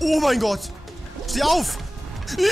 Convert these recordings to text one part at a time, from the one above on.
Oh mein Gott. Steh auf. Ja!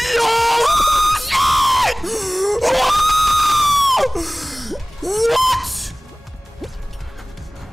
What?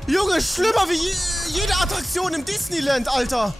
Junge, schlimmer wie jede Attraktion im Disneyland, Alter.